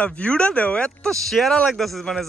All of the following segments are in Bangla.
না, ভিউটা দেও, এত সেরা লাগতেছে মানে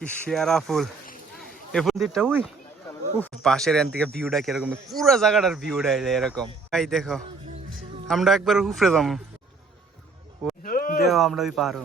কি সেরা ফুল। এ ফুল দিকটা, উই, উফ, পাশের এন থেকে ভিউটা কীরকম, পুরো জায়গাটার ভিউটা এরকম। ভাই দেখো, আমরা একবার উফরে যাব। দেও, আমরা ওই পারো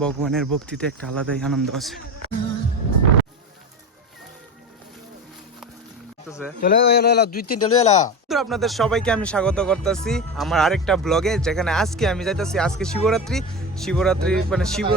ভগবানের ভক্তিতে একটা আলাদাই আনন্দ আছে। চলে এলা দুই তিনটা লই এলা। আপনাদের সবাইকে আমি স্বাগত করতেছি আমার আরেকটা ব্লগে যেখানে আজকে আমি যাইতেছি আজকে শিবরাত্রি। শিবরাত্রি মানে শিব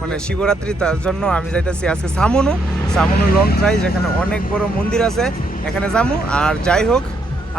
মানে শিবরাত্রি তার জন্য আমি যাইতেছি আজকে সামনু। সামনু লং ট্রাই যেখানে অনেক বড় মন্দির আছে। এখানে যাব আর যাই হোক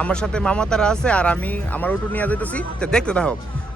আমার সাথে মামাতারা আছে আর আমি আমার উঠু নিয়ে যাইতেছি। তো দেখতে থাকো।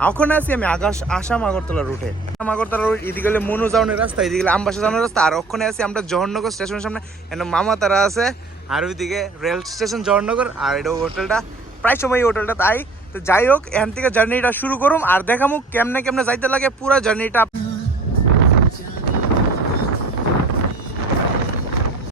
ওখানে আছি আমি আকাশ, আসাম, আগরতলা রুটে আসাম, আগরতলা রুট এদিকে হলে মনু যাওয়ানোর রাস্তা, এদিকে হলে আমবাসা যাওয়ানোর রাস্তা, আর ওখানে আছি আমরা জহরনগর স্টেশনের সামনে। এখানে মামাতারা আছে, আর ওইদিকে রেল স্টেশন জহরনগর, আর এটা হোটেলটা। প্রায় সময় এই হোটেলটা তাই। তো যাই হোক, এখান থেকে জার্নিটা শুরু করুম, আর দেখামু কেমনে কেমনে যাইতে লাগে পুরো জার্নিটা।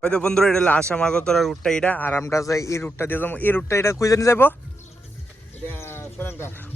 হয়তো বন্ধুরা, এটা হলো আসাম, আগরতলা রুটটা এটা, আর আমরা যাই এই রুটটা দিয়ে যাব, এই রুটটা এটা কই জানি যাব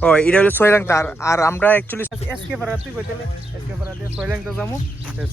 ও এটা হলো ছয়লাংতা আর আর আমরা অ্যাকচুয়ালি এসকে পাড়া তুই কইতেলে এসকে পাড়া দিয়ে ছয়লাংতা যাব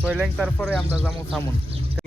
ছয়লাংতার পরে আমরা যাব সামুন।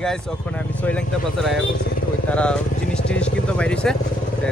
গাইস ওখানে আমি ছয়লাংতা বাজার আয়া বলছি তো তারা জিনিস টিনিস কিনতে বাইরেছে।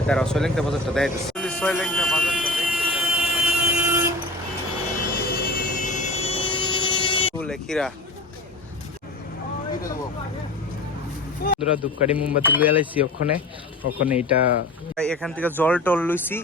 তারা ছয়লাংতা বাজারটা দেয় ছয়লাংতা বাজারটা ফুলে খিরা দুইটা দেবো বন্ধুরা ধূপকাঠি মোমবাতি লই আলাইছি ওখানে। ওখানে এটা এখান থেকে জল টল লইছি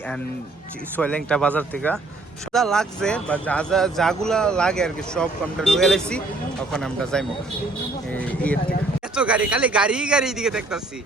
সোয়েলেংটা বাজার থেকে। যা লাগছে বা যা যা যাগুলা লাগে আর কি, সব আমরা লই আলাইছি। ওখানে আমরা যাইমু। এত গাড়ি, খালি গাড়ি গাড়ি দিকে দেখতাছি।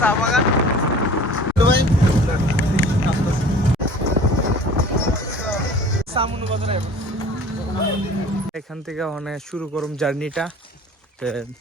চা বাগান। এখান থেকে মানে শুরু করুম জার্নিটা।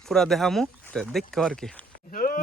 পুরা দেখামু দেখো আর কি।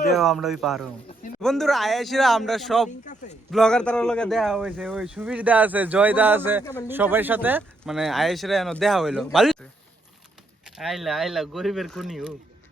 দেও আমরা ওই পারো বন্ধুরা আয়াসিরা আমরা সব ব্লগার তার লগে দেখা হয়েছে। ওই সুবীর দা আছে জয় দা আছে সবার সাথে মানে আয়াসিরা এনে দেখা হইল। ভালো আইলা আইলা গরিবের কোনি ও।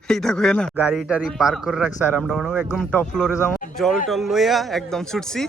এই দেখো না গাড়ি টাড়ি পার্ক করে রাখছে আর আমরা একদম টপ ফ্লোরে যাব। জল টল লইয়া একদম ছুটছি।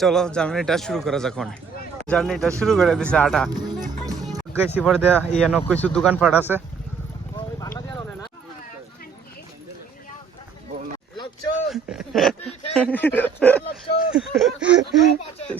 চলো জার্নিটা শুরু করা যাক জার্নিটা শুরু করে দিছে আটা। গেছি পরে দেয়া ইয়ানো কিছু দোকান পাট আছে।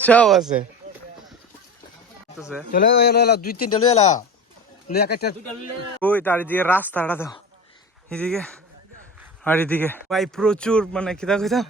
সব আছে। চলে এলা এলা দুই তিনটা লই এলা। লই একটা। ওই তার এদিকে রাস্তাটা দাও এদিকে আর এদিকে। ভাই প্রচুর মানে কিতা কইতাম?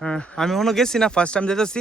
হ্যাঁ, আমি মনে গেছি না ফার্স্ট টাইম যেতেছি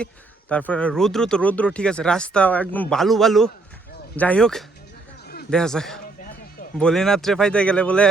তারপরে রৌদ্র তো রৌদ্র ঠিক আছে রাস্তা একদম বালু বালু। যাই হোক, দেখা যাক। বলি না ট্রে পাইতে গেলে বলে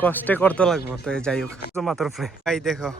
কষ্টে করতে লাগবো, তো যাই হোক। তো মাত্র ফ্রে। ভাই দেখো,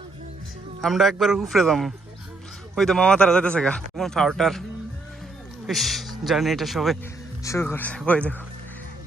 আমরা একবার উফরে যাব। ওই তো মামা তারা যেতেছে গা। যেমন ফাউটার ইস জার্নিটা সবাই শুরু করছে। ওই দেখো,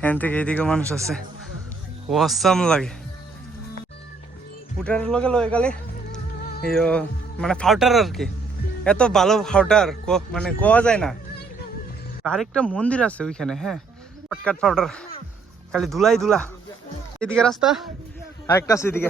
এখান থেকে এদিকে মানুষ আছে। ওয়াসাম লাগে। উটার লগে লগে গেলে মানে ফাউটার আর কি। এত ভালো ফাউটার মানে কোয়া যায় না। আরেকটা মন্দির আছে ওইখানে হ্যাঁ? শর্টকাট ফাউটার খালি ধুলাই ধুলা। এদিকে রাস্তা, আরেকটা আছে এদিকে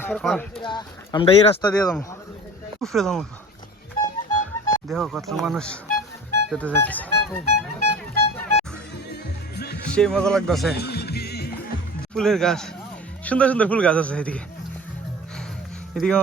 আমরা এই রাস্তা দিয়ে যাব। উফরে যাব। দেখো কত মানুষ যেতে যেতেছে সেই মজা লাগতেছে। ফুলের গাছ, সুন্দর সুন্দর ফুল গাছ আছে এদিকে। এদিকে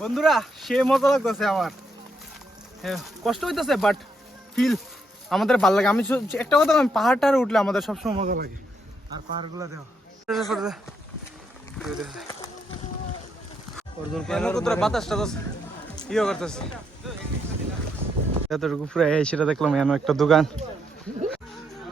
বন্ধুরা সে মজা লাগতেছে আমার। হ্যাঁ, কষ্ট হইতেছে বাট ফিল আমাদের ভালো লাগে। আমি একটা কথা আমি পাহাড়টার উঠলে আমাদের সবসময় মজা লাগে। আর পাহাড়গুলো দেওয়া ইয়ে এতটুকু পুরো সেটা দেখলাম একটা দোকান।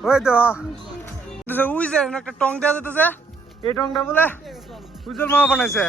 ওই তো একটা টং দেওয়া যেতেছে এই টংটা বলে উজ্জ্বল মামা বানাইছে।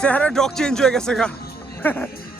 চেহারা ডক চেঞ্জ হয়ে গেছে গা।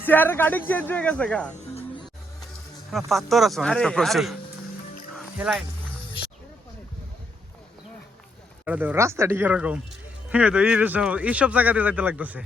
চেহারা গাড়ি চেঞ্জ হয়ে গেছে গা। না, পাথর আছে অনেকটা প্রচুর। হেলাইন। রাস্তা ঠিক এরকম তো এই সব এইসব জায়গাতে যাইতে লাগতেছে।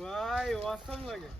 ভাই অসম লাগে।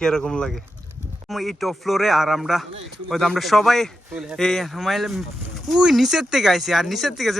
কীরকম লাগে? এই টপ ফ্লোরে আর আমরা হয়তো আমরা সবাই হুমাইলে নিচের থেকে আর নিচের থেকে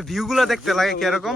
দেখতে লাগে কীরকম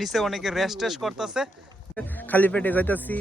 নিচে অনেকে রেস্ট টেস্ট করতেছে। খালি পেটে যাইতাছি,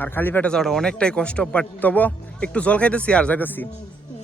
আর খালি পেটে যাওয়াটা অনেকটাই কষ্ট বাট তবু একটু জল খাইতেছি আর যাইতাছি।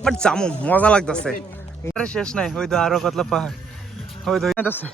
বাট জামু, মজা লাগতেছে। শেষ নাই, ওই তো আরও কতলা পাহাড়, ওই তো যাইতাছে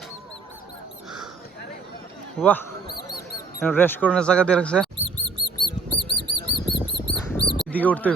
বাহ রেস্ট করানোর জায়গা দিয়ে রাখছে। দিকে উঠতে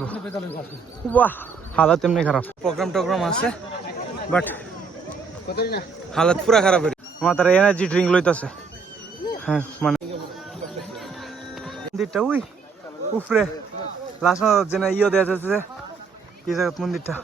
বাহ, হালাত এমনি খারাপ। প্রোগ্রাম টোগ্রাম আছে বাট হালাত পুরা খারাপ হয়ে আমার এনার্জি ড্রিঙ্ক লইতাছে। হ্যাঁ মানে মন্দিরটা, উই, উফরে। লাস্ট মাস যেন ইয়ে দেওয়া যাচ্ছে কি জায়গা মন্দিরটা।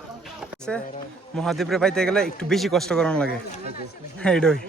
মহাদেবরে পাইতে গেলে একটু বেশি কষ্ট করানো লাগে। এডই।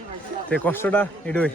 তে কষ্টটা, এডই।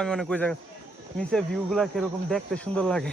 আমি অনেক ওই জায়গা নিচে ভিউ গুলা কীরকম দেখতে সুন্দর লাগে।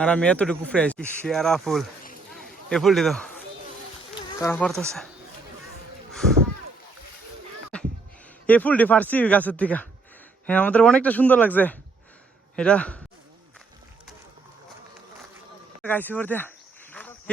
আর আমি এতটুকু উপরে আছি। শেয়ারা ফুল। এ ফুলটি তো তারা পড়তেছে। এই ফুলটি পারছি গাছের থেকে। হ্যাঁ আমাদের অনেকটা সুন্দর লাগছে। এটা গাইছি পড়তে।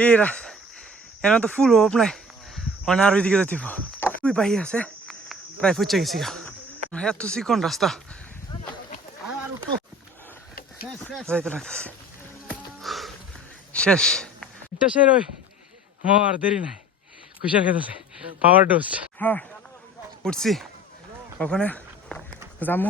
এই রাস এনে তো ফুল হোপ নাই। মানে আর ওইদিকে যেতে তুই বাহি আছে। প্রায় ফুচে গেছি গা। এত চিকন রাস্তা। শেষ শেষ যাইতে লাগতেছে। শেষ। এটা শের ওই আমার দেরি নাই। খুশিয়ার খেতেছে পাওয়ার ডোজ হ্যাঁ উঠছি। ওখানে যাব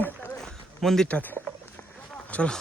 মন্দিরটাতে। চলো।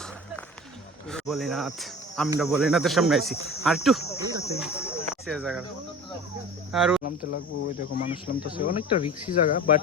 বলিনাথ। আমরা বলিনাথের সামনে আইছি। আর একটু। জায়গা নামতে লাগবো ওই দেখো মানুষ নামতেছে অনেকটা রিক্সি জায়গা, বাট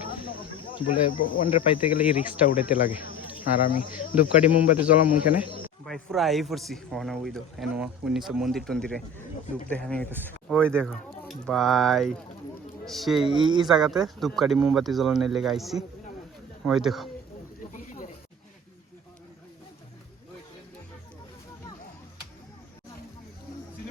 বলে ওয়ান্ডার পাইতে গেলে এই রিক্সটা উঠাইতে লাগে। আর আমি ধূপকাঠি মুম্বাইতে চলাম ওইখানে। ভাই পুরো আই পড়ছি এনো ওই মন্দির টন্দিরে ওই দেখো ভাই সেই এই জায়গাতে মোমবাতি জ্বালানোর লেগে আইছি। ওই দেখো এ তাও তারে সিয়াল খুলন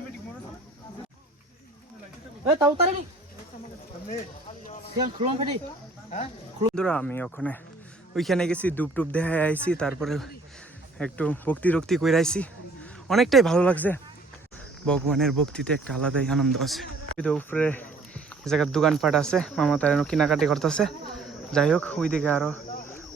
ফেটি হ্যাঁ বন্ধুরা, আমি ওখানে, ওইখানে গেছি, ডুব টুপ দেখা আইছি, তারপরে একটু ভক্তি রক্তি করে অনেকটাই ভালো লাগছে। ভগবানের ভক্তিতে একটা আলাদাই আনন্দ আছে। উপরে জায়গার দোকানপাট আছে, মামা তার কেনাকাটি করতেছে। যাই হোক, ওইদিকে আরও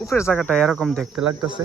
উপরের জায়গাটা এরকম দেখতে লাগতেছে।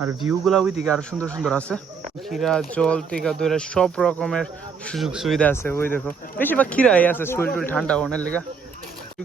আর ভিউগুলো ওইদিকে আরও সুন্দর সুন্দর আছে। ক্ষীরা, জল থেকে ধরে সব রকমের সুযোগ সুবিধা আছে। ওই দেখো। বেশিরভাগ ক্ষীরাই আছে শরীর টুল ঠান্ডা, অনেক লেগা।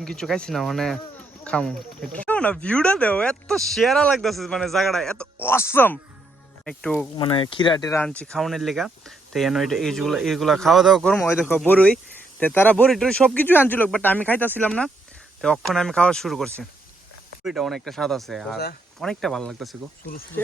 কিছু খাইছি না মানে খামু। না, ভিউটা এত সেরা লাগতেছে মানে জায়গাটা, এত অসম একটু মানে খিরা টিরা আনছি, খাওয়ানোর লেগা। তো এন ওইটা এইগুলো এইগুলো খাওয়া দাওয়া করব ওই দেখো, বড়ই। তো তারা বড়ি টড়ি সব কিছু আনছিল বাট আমি খাইতেছিলাম না। তো অক্ষণ আমি খাওয়া শুরু করছি। বড়িটা অনেকটা স্বাদ আছে, আর অনেকটা ভালো লাগতেছে গো। শুরু শুরু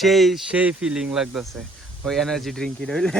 সেই সেই ফিলিং লাগতেছে। ওই এনার্জি ড্রিঙ্ক কিনে হইলে।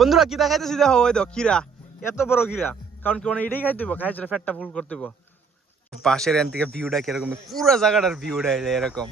বন্ধুরা কি দেখাইতেছি দেখো ওই দেখো খিরা এত বড় খিরা কারণ কি মানে এটাই খাইতে হইব খাইছে ফ্যাটটা ফুল করতে পাশের এন থেকে ভিউটা কীরকম পুরো জায়গাটার ভিউটা এলে এরকম।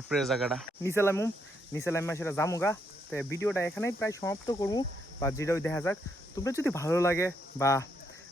উপরের জায়গাটা। নিচে লামুম নিচে সেটা জামুগা। তো ভিডিওটা এখানেই প্রায় সমাপ্ত করব বা যেটা ওই দেখা যাক। তোমরা যদি ভালো লাগে বা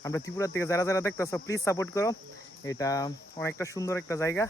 আমরা ত্রিপুরার থেকে যারা যারা দেখতেছো প্লিজ সাপোর্ট করো। এটা অনেকটা সুন্দর একটা জায়গা।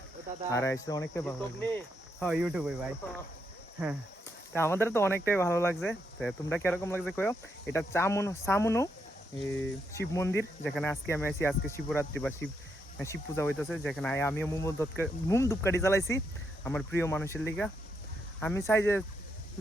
আর এসে অনেকটাই ভালো হ্যাঁ ইউটিউবে ভাই। হ্যাঁ তা আমাদের তো অনেকটাই ভালো লাগছে। তো তোমরা কীরকম লাগছে কয়ো? এটা চামুনো সামুনো শিব মন্দির যেখানে আজকে আমি আছি। আজকে শিবরাত্রি বা শিব শিব পূজা হইতেছে যেখানে আমিও মোম মুম ধূপকাঠি জ্বালাইছি আমার প্রিয় মানুষের লিগা। আমি চাই যে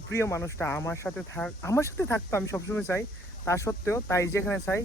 প্রিয় মানুষটা আমার সাথে থাক আমার সাথে থাকতো আমি সবসময় চাই। তা সত্ত্বেও তাই যেখানে চাই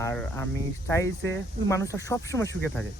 আর আমি চাই যে ওই মানুষটা সবসময় সুখে থাকে।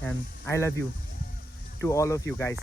And I love you too all of you guys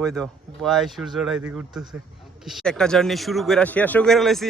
ওই তো ভাই সূর্যটা এদিকে উঠতেছে। কি একটা জার্নি শুরু করে শেষও করে লাইছি।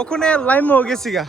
ওখানে লাইমও গেছি গা।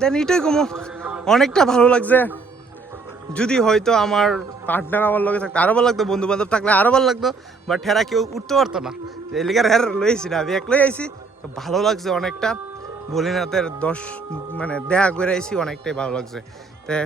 দেন এটাই কমো। অনেকটা ভালো লাগছে। যদি হয়তো আমার পার্টনার আমার লগে থাকতো, আরও ভালো লাগতো বন্ধু বান্ধব থাকলে আরও ভালো লাগতো বাট হেরা কেউ উঠতে পারতো না। এলিকার হের লইছি না, আমি এক একলাই আইছি তো ভালো লাগছে অনেকটা। ভোলেনাথের দশ মানে দেখা করে আইছি অনেকটাই ভালো লাগছে। তে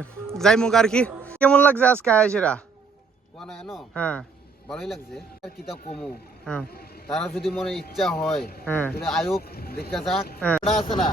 যাই মুখ আর কি। কেমন লাগছে আজকে আইসিরা? হ্যাঁ। ভালোই লাগছে। আর কিতাব কমু? হ্যাঁ। তারা যদি মনে ইচ্ছা হয় হ্যাঁ। তাহলে আয়োগ দেখা যাক। হ্যাঁ। আছে না?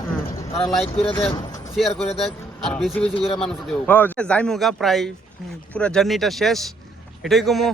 তারা লাইক করে দেখ শেয়ার করে দেখ আর বেশি বেশি করে মানুষ দেও। ও যাইমু গা প্রায় পুরো জার্নিটা শেষ। এটাই কমো।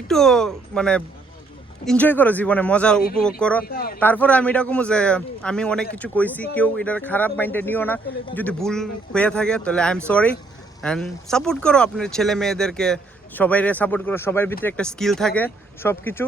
একটু মানে এনজয় করো জীবনে, মজা উপভোগ করো। তারপরে আমি এটা কমো যে, আমি অনেক কিছু কইছি, কেউ এটার খারাপ মাইন্ডে নিও না। যদি ভুল হয়ে থাকে, তাহলে I am sorry and support করো আপনার ছেলে মেয়েদেরকে। সবাইরে সাপোর্ট করো সবার ভিতরে একটা স্কিল থাকে সব কিছু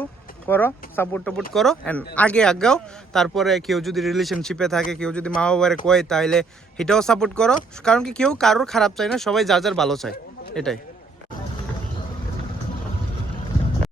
করো সাপোর্ট টাপোর্ট করো অ্যান্ড আগে আগাও। তারপরে কেউ যদি রিলেশনশিপে থাকে, কেউ যদি মা বাবারে কয়, তাহলে এটাও সাপোর্ট করো। কারণ কি, কেউ কারোর খারাপ চায় না, সবাই যার যার ভালো চায়, এটাই।